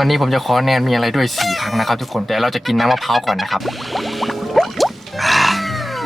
วันนี้ผมจะขอแนนมีอะไรด้วย 4 ครั้งนะครับทุกคนแต่เราจะกินน้ำมะพร้าวก่อนนะครับอ่า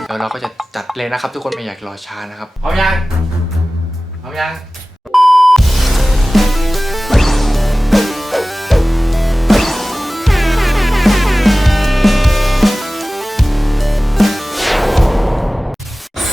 เดี๋ยวเราก็จะจัดเลยนะครับ ทุกคนไม่อยากรอช้านะครับพร้อมยังพร้อมยัง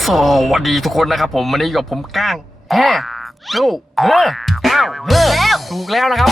สวัสดีทุกคนนะครับผมวันนี้อยู่กับผมก้างแฮ่ ดูเฮ้อก้าวเฮ้อแล้วถูกแล้วนะครับ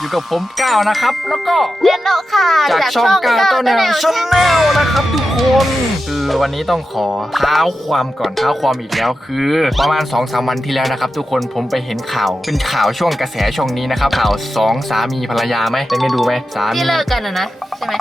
อยู่กับผมก้าวนะครับ แล้วก็เรียนโนค่ะจากช่องก้าวต้นแนวชแนลนะครับทุกคนคือวันนี้ต้องขอเท้าความก่อนเท้าความอีกแล้วคือ ประมาณ2อสวันที่แล้วนะครับ ทุกคนผมไปเห็นข่าว เป็นข่าวช่วงกระแสช่วงนี้นะครับข่าวสองสามีภรรยาไหมได้ไม่ดูไหมสามีที่เลิกกันอะนะใช่ไหม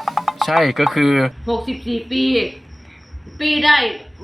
ใช่ก็คือหกสิบสี่ปี ปีได้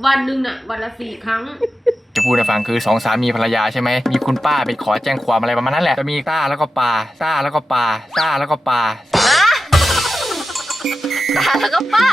วันหนึ่งน่ะ วันละสี่ครั้ง จะพูดให้ฟังคือสองสามีภรรยาใช่ไหมมีคุณป้าไปขอแจ้งความอะไรประมาณนั้นแหละจะมีต้าแล้วก็ปาซ่าแล้วก็ปาซ่าแล้วก็ปาตาแล้วก็ป้า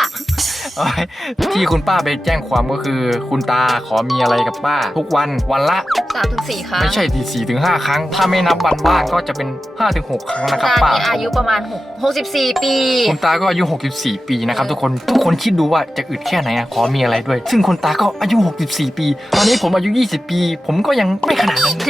ที่คุณป้าไปแจ้งความก็คือ คุณตาขอมีอะไรกับป้า ทุกวันวันละ สามถึงสี่ครั้งไม่ใช่ที่สี่ถึงห้าครั้ง ถ้าไม่นับวันว่างก็จะเป็น5้าถึงหครั้งนะครับตาป้านี่อายุประมาณหกหกสิบสี่ปี คุณตาก็อายุ 64 ปีนะครับทุกคน ทุกคนคิดดูว่าจะอึดแค่ไหนนะขอมีอะไรด้วย ซึ่งคุณตาก็อายุ 64 ปี ตอนนี้ผมอายุ 20 ปี ผมก็ยังไม่ขนาดนั้นนะ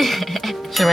ใช่ไหม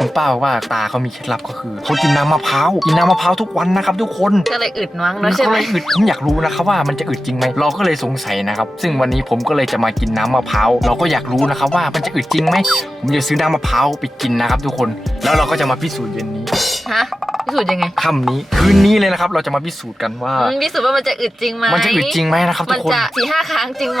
คุณป้าบอกว่าตาเขามีเคล็ดลับก็คือเขากินน้ำมะพร้าวกินน้ำมะพร้าวทุกวันนะครับทุกคนก็เลยอึดมั้งมัเนอะนใช่ก็ไหมเลยอึดผมอยากรู้นะครับว่ามันจะอึดจริงไหมเราก็เลยสงสัยนะครับ ซึ่งวันนี้ผมก็เลยจะมากินน้ำมะพร้าวเราก็อยากรู้นะครับว่ามันจะอึดจริงไหมผมจะซื้อน้ำมะพร้าวไปกินนะครับ ทุกคนแล้วเราก็จะมาพิสูจน์เย็นนี้ฮะพิสูจน์ยังไงค่ำนี้คืนนี้เลยนะครับ เราจะมาพิสูจน์กันว่า อืมพิสูจน์ว่ามันจะอึดจริงไหมมันจะอึดจริงไหมนะครับมัทุนกคนจะสี่ห้าครั้งจริงไ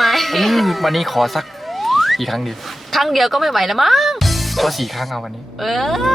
หมอืมวันนี้ขอสักกี่ครั้งดี ครั้งเดียวก็ไม่ไหวแล้วมั้ง ก็สี่ครั้งเอาวันนี้ เอ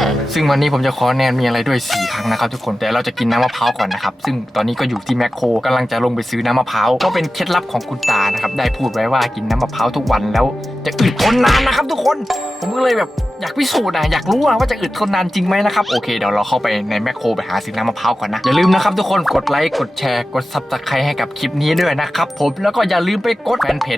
อ ซึ่งวันนี้ผมจะขอแนนมีอะไรด้วย4ครั้งนะครับทุกคนแต่เราจะกินน้ำมะพร้าวก่อนนะครับ ซึ่งตอนนี้ก็อยู่ที่แมคโครกำลังจะลงไปซื้อน้ำมะพร้าวก็เป็นเคล็ดลับของคุณตานะครับได้พูดไว้ว่ากินน้ำมะพร้าวทุกวันแล้ว จะอึดทนนานนะครับ ทุกคน ผมก็เลยแบบอยากพิสูจน์นะอยากรู้นะว่าจะอึดทนนานจริงไหมนะครับโอเคเดี๋ยวเราเข้าไปในแมคโครไปหาซื้อน้ำมะพร้าวก่อนนะอย่าลืมนะครับทุกคนกดไลค์กดแชร์กดซับสไครต์ให้กับคลิปนี้ด้วยนะครับผมแล้วก็อย่าลืมไปกดแฟนเพจ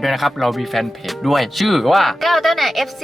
ด้วยนะครับเรามีแฟนเพจด้วย ชื่อว่าก้าวเต้าไหน FC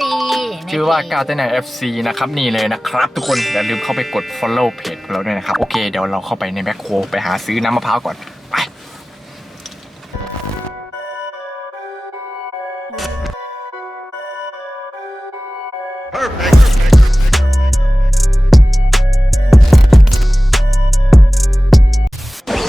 ชื่อว่าก้าวเต้นใน FC นะครับนี่เลยนะครับทุกคนอย่าลืมเข้าไปกด follow เพจเราด้วยนะครับโอเคเดี๋ยวเราเข้าไปในแมคโครไปหาซื้อน้ำมะพร้าวก่อนไป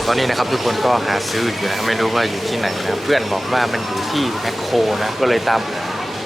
ตอนนี้นะครับทุกคนก็หาซื้ออยู่นะไม่รู้ว่าอยู่ที่ไหนนะเพื่อนบอกว่ามันอยู่ที่แมคโครนะก็เลยตาม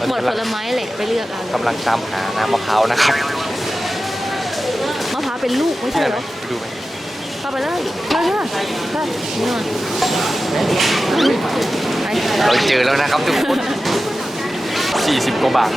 หมดผลไม้แหละไปเลือกเอากำลังตามหาน้ำมะพร้าวนะครับมะพร้าวเป็นลูกไม่ใช่เหรอไปดูไหมเข้าไปเลยเร็วๆไปนี่นไปเราเจอแล้วนะครับทุกคน 40 กว่าบาท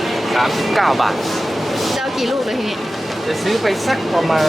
39บาท จะเอากี่ลูกเลยทีนี้จะซื้อไปสักประมาณ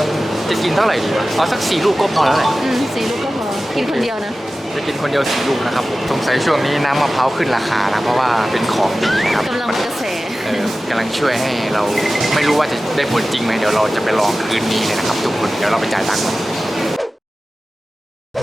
จะกินเท่าไหร่ดีวะเอาสัก4ลูกก็พอแล้วแหละอืมสี่ลูกก็พอกินคนเดียวนะ จะกินคนเดียว4ลูกนะครับผมสงสัยช่วงนี้น้ำมะพร้าวขึ้นราคานะเพราะว่าเป็นของดีนะครับกำลังมันกระแสเออกำลังช่วยให้เราไม่รู้ว่าจะได้ผลจริงไหมเดี๋ยวเราจะไปลองคืนนี้เลยนะครับ ทุกคนเดี๋ยวเราไปจ่ายตังค์ก่อน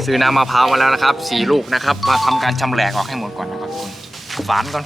ซื้อน้ำมะพร้าวมาแล้วนะครับ4ลูกนะครับมาทำการชำแหละออกให้หมดก่อนนะครับทุกคนฝานก่อน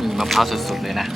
นี่มะพร้าวสดๆเลยนะ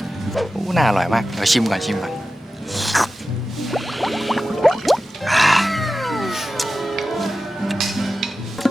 อู้น่าอร่อยมากเดี๋ยวชิมก่อนชิมก่อน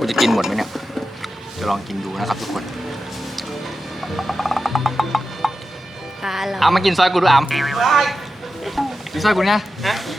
กูจะกินหมดไหมเนี่ย จะลองกินดูนะครับทุกคน ปลาเราเอามากินซอยกูดูอามกินซอยกูเนี่ย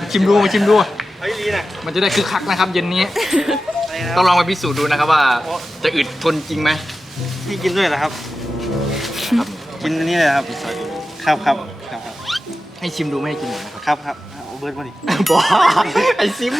มาชิมดูมาชิมดู เฮ้ยลีน่ะมันจะได้คึกคักนะครับ เย็นนี้ อะไรนะต้องลองไปพิสูจน์ดูนะครับว่า จะอึดทนจริงไหมพี่กินด้วยเหรอครับ กินอันนี้เลยเหรอครับ ครับครับครับครับให้ชิมดูไม่ให้กินหมดนะครับ ครับครับเอาเบิร์ดมาดิ บอไอซิม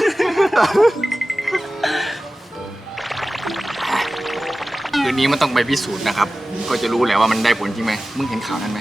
คืนนี้มันต้องไปพิสูจน์นะครับ ก็จะรู้แหละว่ามันได้ผลจริงไหมมึงเห็นข่าวนั้นไหม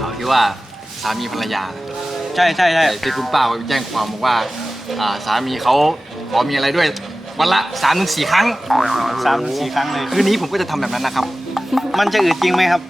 ข่าวที่ว่าสามีภรรยาน่ะใช่ใช่ใช่ที่คุณป้าไปแจ้งความบอกว่าอ่า สามีเขาขอมีอะไรด้วยวันละสามถึงสี่ครั้ง สามถึงสี่ครั้งเลย คืนนี้ผมก็จะทำแบบนั้นนะครับ มันจะอืดจริงไหมครับ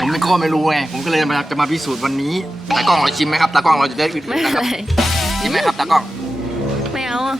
ผมไม่ก็ไม่รู้ไง ผมก็เลยมาจะมาพิสูจน์วันนี้ ตากล้องเราชิมไหมครับ ตากล้องเราจะได้อึดไม่ๆนะคอะรับไรชิมไหมครับตากล้อง ไม่เอาอะ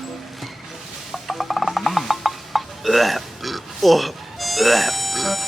โอ้ โอ้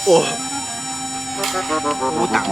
โอ้โอ้ตัง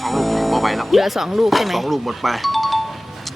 สองลูกพอไปแล้วเหลือสองลูกใช่ไหมสองลูกหมดไป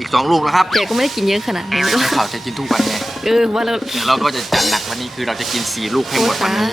อีกสองลูกนะครับแกก็ไม่ได้กินเยอะขนาดนี้ไม่ข่าวจะกินทุกวันไงเออว่าเราเดี๋ยวเราก็จะจัดหนักวันนี้คือเราจะกินสี่ลูกให้หมดวันนี้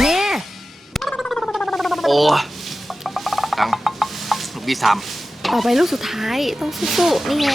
เนี่ยโอ้ตังลูกที่สาม ต่อไปลูกสุดท้ายต้องสู้ๆนี่ไง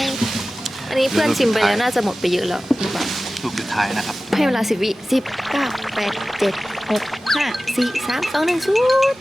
อันนี้เพื่อนชิมไปแล้วน่าจะหมดไปเยอะแล้วหรือเปล่าลูกสุดท้ายนะครับ ให้เวลาสิบวิสิบเก้าแปดเจ็ดหกห้าสี่สามสองหนึ่งชุด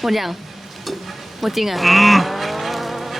หมดยัง หมดจริงอะ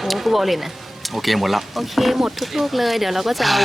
โอ้กูบอกเลยนะ โอเคหมดแล้วโอเค หมดทุกลูกเลย เดี๋ยวเราก็จะเอา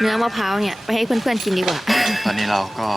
เนื้อมะพร้าวเนี่ย ไปให้เพื่อนๆกินดีกว่า ตอนนี้เราก็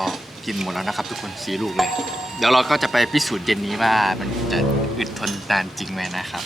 กินหมดแล้วนะครับ ทุกคนสี่ลูกเลย เดี๋ยวเราก็จะไปพิสูจน์เย็นนี้ว่ามันจะอึดทนนานจริงไหมนะครับ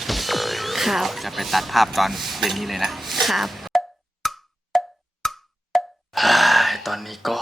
ครับ จะไปตัดภาพตอนเย็นนี้เลยนะครับตอนนี้ก็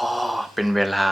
เป็นเวลา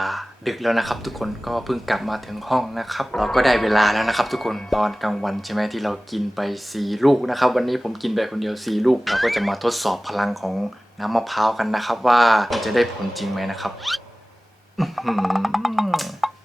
ดึกแล้วนะครับ ทุกคนก็เพิ่งกลับมาถึงห้องนะครับ เราก็ได้เวลาแล้วนะครับ ทุกคนตอนกลางวันใช่ไหมที่เรากินไป 4 ลูกนะครับ วันนี้ผมกินไปคนเดียว 4 ลูก เราก็จะมาทดสอบพลังของน้ำมะพร้าวกันนะครับ ว่ามันจะได้ผลจริงไหมนะครับอื้อหือ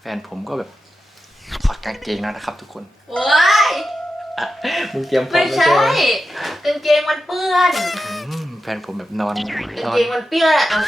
แฟนผมก็แบบถอดกางเกงแล้วนะครับทุกคนโอ้ยมึงเตรียมพร้อไม่มแล้วใช่ใช่ไหมกางเกงมันเปื้อนอืมแฟนผมแบบนอนกางนอนเกงมันเปื้อนอะเอา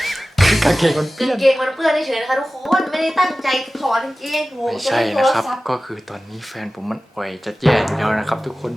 กางเกงมันเปื้กาองน เกงมันเปื้อนเฉยๆนะคะทุกคนไม่ได้ตั้งใจถอดกางเกงโหไม่ใช่จนะครับโทศัพท์ก็คือตอนนี้แฟนผมมันอ่อยจะแย่แล้วนะครับ ทุกคน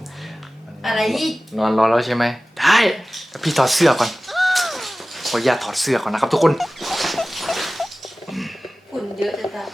มันอะไรอีกนอนรอแล้วใช่ไหมได้แต่พี่ถอดเสื้อก่อนขออนุญาตถอดเสื้อก่อนนะครับ ทุกคนฝุ่น เยอะจัง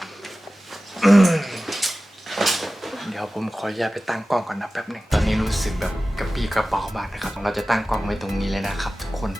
เดี๋ยวผมขออนุญาตไปตั้งกล้องก่อนนะแป๊บหนึงตอนนี้รู้สึกแบบกระปรี้กระเป๋ามากนะครับ เราจะตั้งกล้องไว้ตรงนี้เลยนะครับ ทุกคน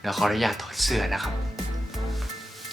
เดี๋ยวขออนุญาตถอดเสื้อนะครับ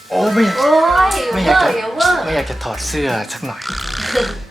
โอ้ไม่อยากโอ้ยไม่เวอยากอจะร์เดี๋ยวเวอร์ไม่อยากจะถอดเสื้อสักหน่อย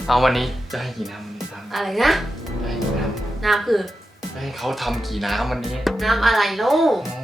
เอาวันนี้จะให้กี่น้ำวันนี้ตามอะไรนะจะให้กี่น้น้ำคือำจะให้เขาทำกี่น้ำวันนี้ น้ำอะไรลูกอืม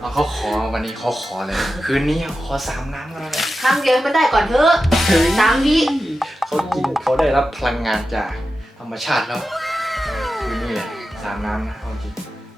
เอาเขาขอวันนี้เขาขอเลย คืนนี้ขอสามน้ำก็ได้เลยครั้งเดียวให้มันได้ก่อนเถอะสามวิเขากินเขาได้รับพลังงานจากธรรมชาติแล้ว คืนนี้แหละสามน้ำนะเอาจริง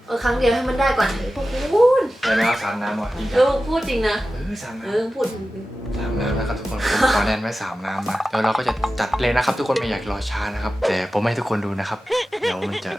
เออครั้งเดียวให้มันได้ก่อนเถอะพวกพูดได้ไหมเอาสามน้ำอะจริงจัเองอพูดจริงนะเออสามเอน้อพูดจริงำสามน้ำนะครับทุกคนผมขอแนนไว้สามน้ำมาเดี๋ยวเราก็จะจัดเลยนะครับ ทุกคนไม่อยากรอช้านะครับ แต่ผมไม่ให้ทุกคนดูนะครับ เดี๋ยวมันจะ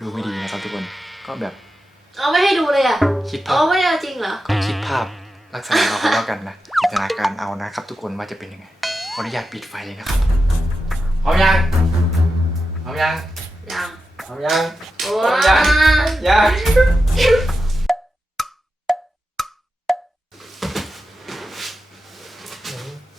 ดูไม่ดีนะครับทุกคนก็แบบ เอาไม่ให้ดูเลยอะคิดภาเอาพไม่ได้เอาจริงเหรอ ก็คิดภาพลักษณะเราก็แล้วกันนะจินตนาการเอานะครับ ทุกคนว่าจะเป็นยังไงขออนุญาตปิดไฟเลยนะครับพร้อมยังพร้อมยังยังพร้อมยัง โอ้เอายยัง ยัง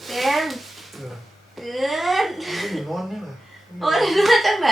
เต้นเต้นนอนนี่แหละโอ้ยน่าจะไหน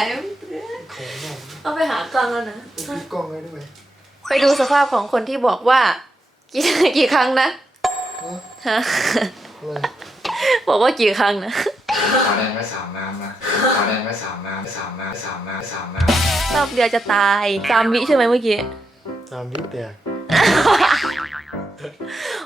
ของนอนเอาไปหากล้องแล้วนะปิดกล้องไว้ด้วย ไปดูสภาพของคนที่บอกว่า กี่กี่ครั้งนะฮะอะไรบอกว่ากี่ครั้งนะขอแดงไว้สามน้ำนะขอแดงไว้สามน้ำสามน้ำสามน้ำสามน้รอบเดียวจะตายสามวิใช่ไหมเมื่อกี้ตามวิแตก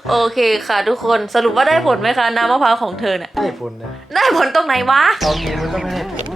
โอเคค่ะทุกคนสรุปว่าได้ผลไหมคะน้ำมะพร้าวของเธอเนี่ยได้ผลนะ ได้ผลตรงไหนวะตอนนี้มันก็ไม่ได้ผลนะครับ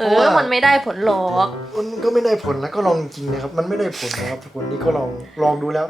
เออ มันไม่ได้ผลหรอกมันก็ไม่ได้ผลแล้วก็ลองจริงนะครับ มันไม่ได้ผลนะครับทุกคนนี่ก็ลองลองดูแล้ว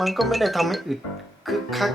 มันก็ไม่ได้ทำให้อึดคึกคัก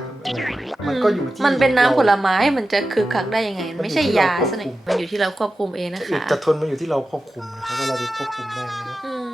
มันก็อยู่ที่มันเป็นน้ำผลราไม้มันจะคึกคักได้ยังไงมันอยู่ไม่ใช่ที่ยาเราควบซะหน่อยคุมมันอยู่ที่เราควบคุมเองนะอึดคะจะทนมันอยู่ที่เราควบคุมนะครับว่าเราจะควบคุมได้ไหมนะอืม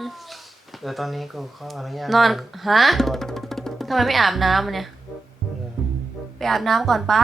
แต่ตอนนี้ก็ขออนุญาตนอนฮะนอนทำไมไม่อาบน้ำมันเนี่ยเออไปอาบน้ำก่อนไป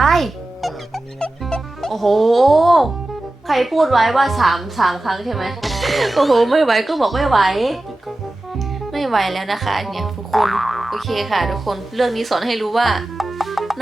ก็อาบตรงนี้นะโอ้โห ใครพูดไว้ว่าสามสามครั้งใช่ไหมโอ้โหไม่ไหวก็บอกไม่ไหว ปิดกล้องไม่ไหวแล้วนะคะเนี่ยทุกคนโอเคค่ะ ทุกคนเรื่องนี้สอนให้รู้ว่า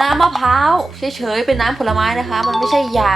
น้ำมะพร้าวเฉยๆเป็นน้ำผลไม้นะคะ มันไม่ใช่ยา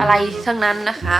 อะไรทั้งนั้นนะคะ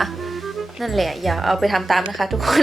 นั่นแหละอย่าเอาไปทำตามนะคะ ทุกคน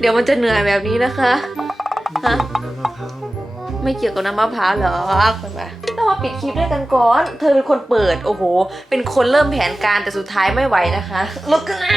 เดี๋ยวมันจะเหนื่อยแบบนี้นะคะฮะน้ำมะพร้าวเหรอไม่เกี่ยวกับน้ำมะพร้าวหรอกไปไปต้อง มาปิดคลิปด้วยกันก่อน เธอเป็นคนเปิด โอ้โห เป็นคนเริ่มแผนการแต่สุดท้ายไม่ไหวนะคะลุกขึ้นมา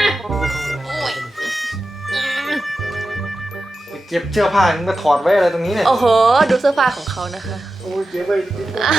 เก็บเสื้อผ้ามึงมาถอดไว้อะไรตรงนี้เนี่ย โอ้โห ดูเสื้อผ้าของเขานะคะ โอ้ยเก็บไว้ปิดกล้อง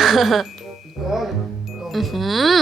ปิดกล้องอือหือ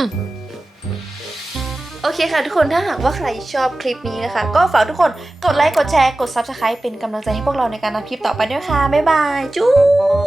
โอเคค่ะทุกคนถ้าหากว่าใครชอบคลิปนี้นะคะ ก็ฝากทุกคนกดไลค์ กดแชร์ กด Subscribe เป็นกำลังใจให้พวกเราในการทำคลิปต่อไปด้วยค่ะ บ๊ายบาย จุ๊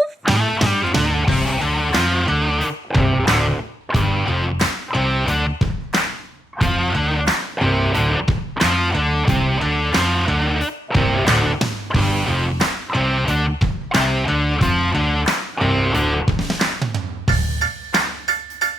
บ